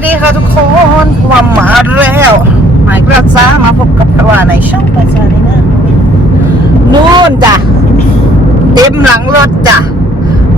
วัสดีค่ะทุกคนความมาแล้วหมายกระจ้ามาพบกับประวาในช่องประจานีนะนู่นจ้ะเต็มหลังรถจ้ะ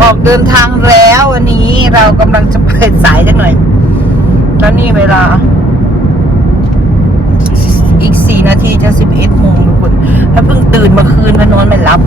ออกเดินทางแล้ววันนี้เรากำลังจะไปสายจังหน่อย ตอนนี้เวลา อีกสี่นาทีจะสิบเอ็ดโมงทุกคนแล้วเพิ่งตื่นเมื่อคืนมานอนไม่หลับ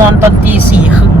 นอนตอนตีสี่ครึ่ง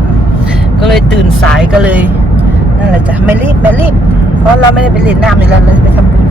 ก็เลยตื่นสายก็เลยนั่นแหละจ้ะไม่รีบไม่รีบ เพราะเราไม่ได้ไปเล่นน้ำเลยเราเลยไปทำบุญ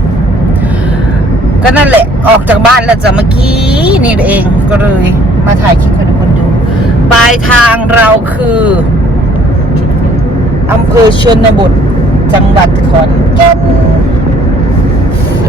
ก็นั่นแหละออกจากบ้านแล้วจ้ะเมื่อกี้นี่เองก็เลยมาถ่ายคลิปให้ทุกคนดูปลายทางเราคืออำเภอเชนบทจังหวัดขอนแก่น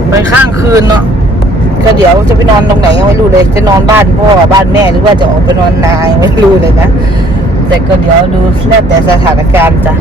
ไปข้างคืนเนาะก็เดี๋ยวจะไปนอนตรงไหนยังไม่รู้เลย จะนอนบ้านพ่อบ้านแม่หรือว่าจะออกไปนอนนายไม่รู้เลยนะแต่ก็เดี๋ยวดูแล้วแต่สถานการณ์จ้ะ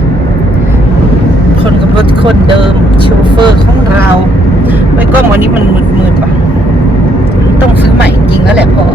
คนกับรถคนเดิมโชเฟอร์ของเราไม่กล้องวันนี้มันมืดๆป่ะต้องซื้อใหม่จริงๆแล้วแหละพ่อ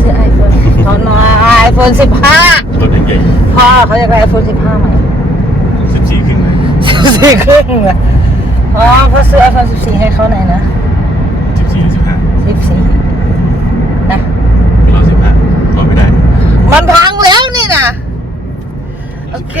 ซื้อไอโฟนเขาหน่อยไอโฟนสิบห้าตัวใหญ่พ่อเขาจะได้ไอโฟนสิบห้าใหม่สิบสี่ครึ่งเลยสิบสี่ครึ่งอะอ๋อเขาซื้อไอโฟนสิบสี่ให้เขาหน่อยนะสิบสี่สิบห้าสิบสี่นะไม่รอสิบห้ารอไม่ได้ มันพังแล้วนี่นะ โอเค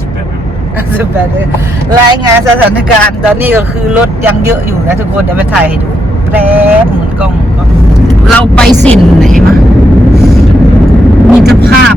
สิบแปดเลยสุดแบบเลยรายงานสถานการณ์ตอนนี้ก็คือรถยังเยอะอยู่นะทุกคนเดี๋ยวไปถ่ายให้ดูแป๊บหมุนกล้องหมุนกล้องเราไปสินไหนมามีเจ้าภาพ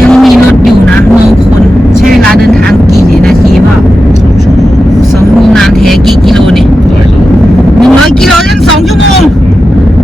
ยังมีรถอยู่นะเมืองคนใช้เวลาเดินทางกี่นาทีพ่อสองชั่วโมงนานแท้กี่กิโลเนี่ย ร้อยโล หนึ่งร้อยกิโลเล่นสองชั่วโมง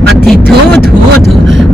ปฏิโถโถโถ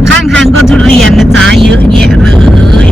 ข้างทางก็ทุเรียนนะจ๊ะเยอะแยะเลย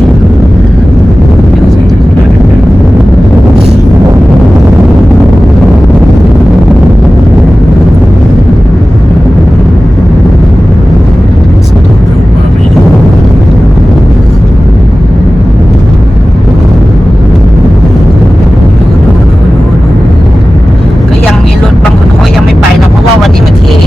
ก็ยังมีรถบางคนเขายังไม่ไปนะเพราะว่าวันนี้วันที่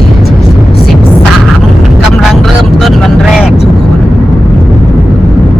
สิบสามกำลังเริ่มต้นวันแรกทุกคน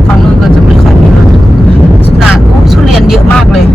ฝั่งนู้นก็จะไม่ค่อยมีรถขนาดโอ้ทุเรียนเยอะมากเลย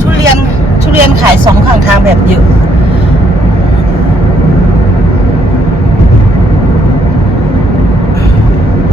ทุเรียนทุเรียนขายสองข้างทางแบบเยอะ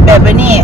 แบบไปนี่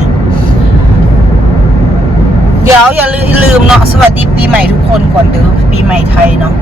เดี๋ยวอย่าลืมเนาะสวัสดีปีใหม่ทุกคนก่อนเด้อปีใหม่ไทยเนาะ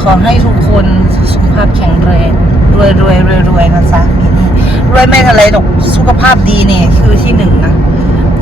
ขอให้ทุกคนสุขภาพแข็งแรงรวยรวยรวยรวยนะจ๊ะปีนี้รวยไม่เท่าไรหรอกสุขภาพดีเนี่ยคือที่หนึ่งนะ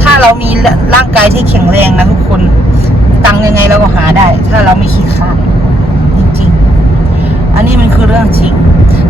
ถ้าเรามีร่างกายที่แข็งแรงนะทุกคนตังยังไงเราก็หาได้ ถ้าเราไม่ขี้ข้านจริงๆ อันนี้มันคือเรื่องจริง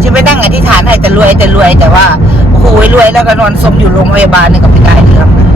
จะไปนั่งอธิษฐานให้แต่รวยแต่รวยแต่ว่าโอ้โหรวยแล้วก็นอนสมอยู่โรงพยาบาลเนี่ยก็ไม่ได้เรื่องนะ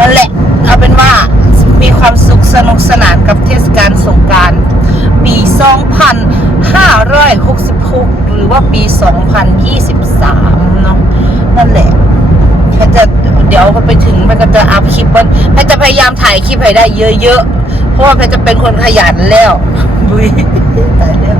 นั่นแหละเอาเป็นว่า มีความสุขสนุกสนานกับเทศกาลสงกรารปี 2566 หรือว่าปี 2023 เนาะนั่นแหละแพทย์จะเดี๋ยวไปถึงแพทย์ก็จะอัพคลิปวันแพทย์จะพยายามถ่ายคลิปให้ได้เยอะๆ เพราะว่าแพทย์จะเป็นคนขยันแล้วบุยตายแล้ว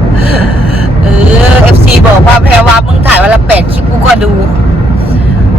เออ FC บอกว่าแพรว่ามึงถ่ายวันละแปดคลิปกูก็ดู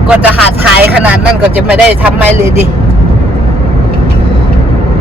ก็จะหาถ่ายขนาดนั้นก็จะไม่ได้ทำไม่เลยดิ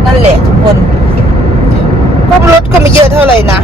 นั่นแหละทุกคนก็รถก็ไม่เยอะเท่าไหร่นะ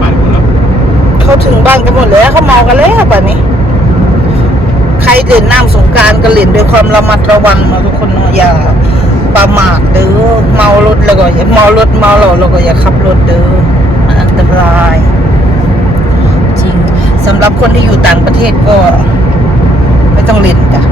บ้านคนละเขาถึงบ้านกันหมดแล้วเขาเมากันแล้วแบบนี้ ใครเล่นน้ำสงกรารก็เล่นด้วยความระมัดระวังนะทุกคนเนาะอย่าประมาทเด้อเมารถแล้วก็อย่าเมารถเมาเหล้าแล้วก็อย่าขับรถเด้อมันอันตราย จริงสำหรับคนที่อยู่ต่างประเทศก็ ไม่ต้องเล่นจ้ะดี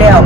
แล้ว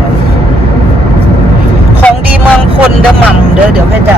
ของดีเมืองพลเด้อหม่ำเด้อเดี๋ยวแพ่จะ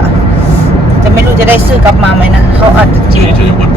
จะไม่รู้จะได้ซื้อกลับมาไหมนะเขาอาจจะจีชื่อชื่อวัน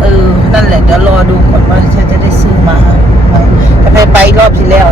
เออ นั่นแหละเดี๋ยวรอดูก่อนว่าฉันจะได้ซื้อมาไหมแต่ไปไปรอบที่แล้ว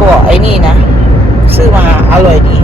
ก็ไอ้นี่นะ ซื้อมาอร่อยดี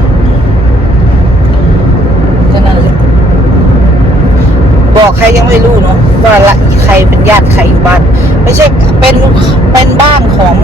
ก็นั่นแหละบอกใครยังไม่รู้เนาะว่าละใครเป็นญาติใครอยู่บ้าน ไม่ใช่เป็นเป็นบ้านของ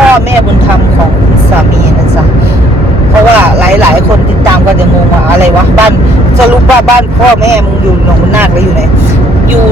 พ่อแม่บุญธรรมของสามีนะจ๊ะเพราะว่าหลาย ๆ คนติดตามก็จะงงว่าอะไรวะบ้านสรุปว่าบ้านพ่อแม่มึงอยู่หนองบุญนาคหรืออยู่ไหนอยู่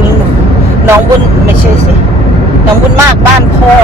หนองบุญไม่ใช่สิหนองบุญมากบ้านพ่อ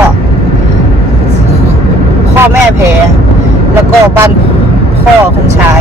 พ่อแม่แพรแล้วก็บ้านพ่อคุณชาย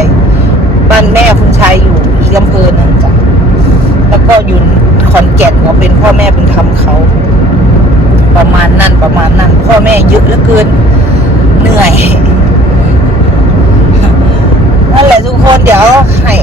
บ้านแม่คุณชายอยู่อีกอำเภอหนึ่งจ้ะแล้วก็อยู่ขอนแก่นก็เป็นพ่อแม่เป็นทำเขา ประมาณนั้นประมาณนั้น พ่อแม่เยอะเหลือเกิน เหนื่อยนั่นแหละทุกคนเดี๋ยวให้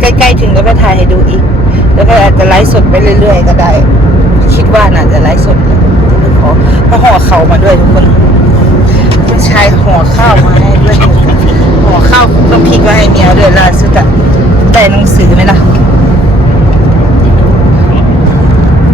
ใกล้ๆถึงแล้วไปถ่ายให้ดูอีก แล้วก็อาจจะไลฟ์สดไปเรื่อย ๆ ก็ได้ คิดว่าน่าจะไลฟ์สดขอเพราะห่อเขามาด้วยทุกคนผู้ชายห่อข้าวมาให้ด้วยห่อข้าวคลุกน้ำพริกมาให้เมียด้วยล่าสุดอะได้หนังสือไหมล่ะ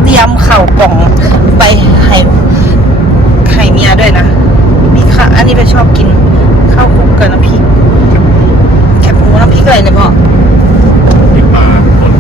เตรียมเข่ากล่องไปให้ ให้เมียด้วยนะมีข้าวอันนี้ไปชอบกินข้าวคลุกกับน้ำพริกแคบหมูน้ำพริกอะไรเนี่ยพ่อพริกปลาหมด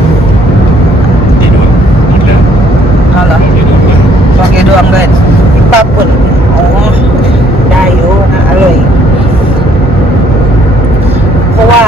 ดีด้วยหมดแล้วเอาเหรอดีด้วยแล้วบอกแกดวงเลยปลาป่นอ๋อได้อยู่นะอร่อยเพราะว่า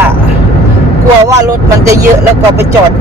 กลัวว่ารถมันจะเยอะแล้วก็ไปจอด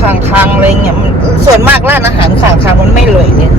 ข้างทางอะไรเงี้ยมันส่วนมากร้านอาหารข้างทางมันไม่เลยเลย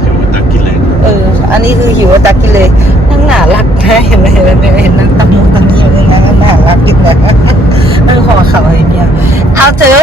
เดี๋ยวตักกิน เออ อันนี้คือหิวตักกินเลยนั่งหนารักแท้เห็นไหมเห็นไหมเห็นนั่งตะมูตะนี้อยู่นั่งหนารักกินเลยเออขอข่าวให้เมียเอาเธอ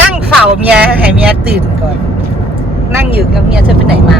นั่งเฝ้าเมียให้เมียตื่นก่อน นั่งอยู่กับเมียเธอไปไหนมา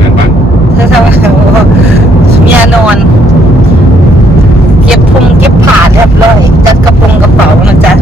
งานบ้าน เธอทำอะไรวะเมียนอน เก็บพุงเก็บผ่าเรียบร้อยจัดกระโปรงกระเป๋านะจ๊ะ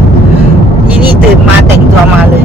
อีนี่ตื่นมาแต่งตัวมาเลย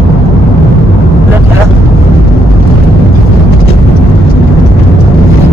เลิศแล้ว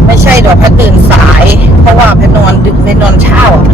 ไม่ใช่ดอกแพทตื่นสาย เพราะว่าแพทนอนดึกแพทนอน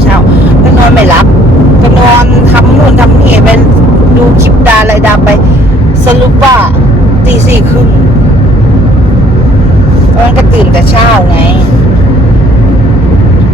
เช้าอะเช้าแพทนอนไม่รับแพทนอนทำนู่นทำนี่ไปดูคลิปดาอะไรดาไป สรุปว่าตีสี่ครึ่งมันก็ตื่นแต่เช้าไง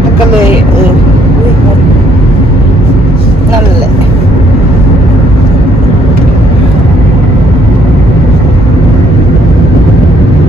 มันก็เลยเอออุ๊ยนั่นแหละ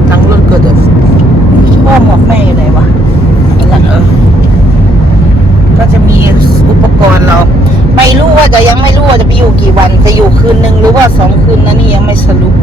ทั้งรถเกิดพ่อหมวกแม่อยู่ไหนวะนั่นแหละเออ ก็จะมีอุปกรณ์เรา ไม่ ยังไม่รู้ว่าจะไปอยู่กี่วันจะอยู่คืนหนึ่งหรือว่าสองคืนนะนี่ยังไม่สรุป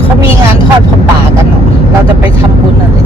เขามีงานทอดผ้าป่ากันเนาะเราจะไปทำบุญอะไร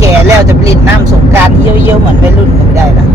แก่แล้วจะไปล่นน้ำสงการเยี่ยวๆเหมือนวัยรุ่นไม่ได้นะ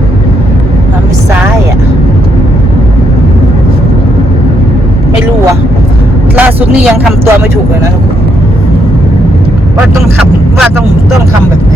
มันไม่ซ้ายอะ ไม่รู้อะล่าสุดนี่ยังทำตัวไม่ถูกเลยนะทุกคนว่าต้องทำว่าต้องต้องทำแบบไหน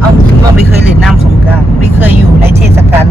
เอาจริงว่าไม่เคยเล่นน้ำสงการไม่เคยอยู่ในเทศกาล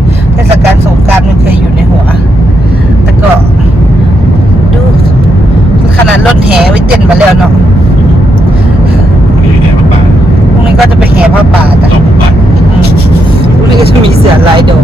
สงกรารไม่เคยอยู่ในหัว แต่ก็ ดูขนาดรถแห่ ไว้เต้นมาแล้วเนาะนี่เนี่ยมาป่าพรุ่งนี้ก็จะไปแห่ผ้าป่ากันลองป่าอืมพรุ่งนี้ก็จะมีเสือลายดอก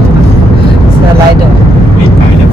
เสือลายดอกวิ่งไปแล้ว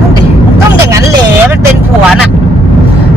นั่นดิมันต้องอย่างนั้นแหละมันเป็นผัวน่ะ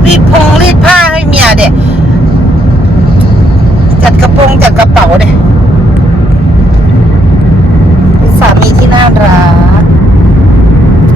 รีดพงรีดผ้าให้เมียเด็จัดกระโปรงจัดกระเป๋าเด็เป็นสามีที่น่ารัก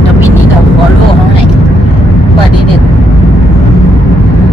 เดี๋ยวบินนี้เดี๋ยวขอลูกเขาให้เปิดดีเด็ด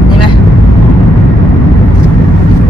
นี่ไหม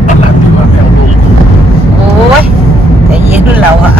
อันหลังดีกว่าแมวลูก โอ้ยใจเย็นเราอะ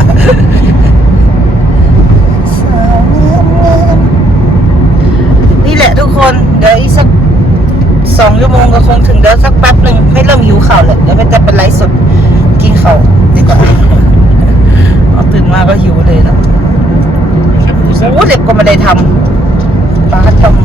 นี่แหละทุกคน เดี๋ยวอีกสักสองชั่วโมงก็คงถึงเดี๋ยวสักแป๊บหนึ่งให้เริ่มหิวข่าวแหละเดี๋ยวไปจะเป็นไลฟ์สดกินข่าวดีกว่าเอาตื่นมาก็หิวเลยนะ ไม่ใช่ผู้สาว โอ้เล็บ ก็ไม่ได้ทำป้าทำ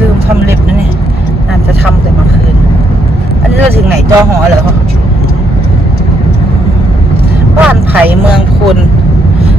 ลืมทำเล็บนะเนี่ยอาจจะทำแต่เมื่อคืน อันนี้เราถึงไหนจอหอเหรอคะบ้านไผ่เมืองพล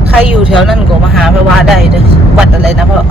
ใครอยู่แถวนั้นก็มาหาไปว่าได้เลยวัดอะไรนะพ่อ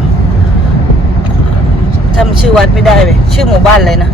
จำชื่อวัดไม่ได้เลยชื่อหมู่บ้านอะไรนะ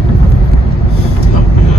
หลับเนื้อ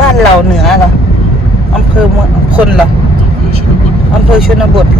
บ้านเราเหนือเหรออำเภอเมืองพลเหรอคือ ชนบทอำเภอชนบทเอ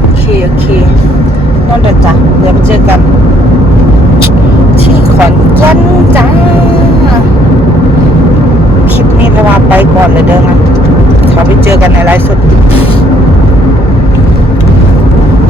โอเคโอเคนั่นเดี๋ยวจ้ะเดี๋ยวไปเจอกัน ที่ขอนแก่นจ้าคลิปนี้พาไปก่อนเลยเด้อนะเขาไปเจอกันในไลฟ์สด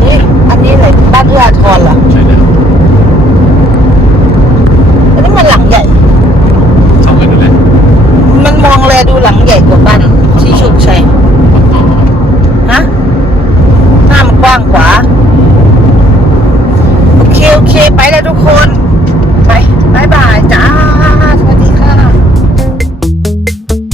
นี่อันนี้อะไรบ้านเอื้ออาทรเหรอใช่แล้ว